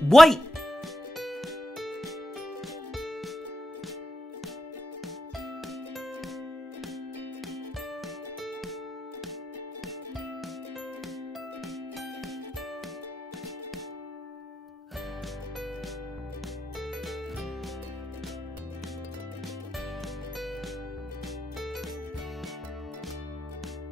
White.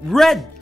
Red.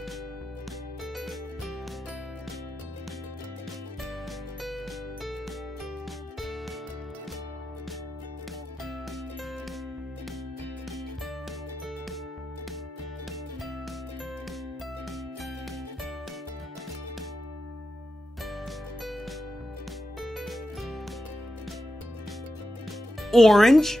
Orange.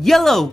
Yellow.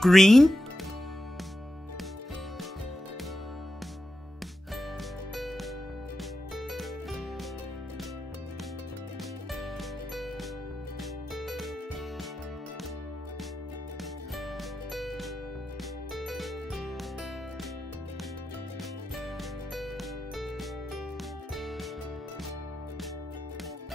Green.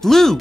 Blue.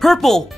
Purple.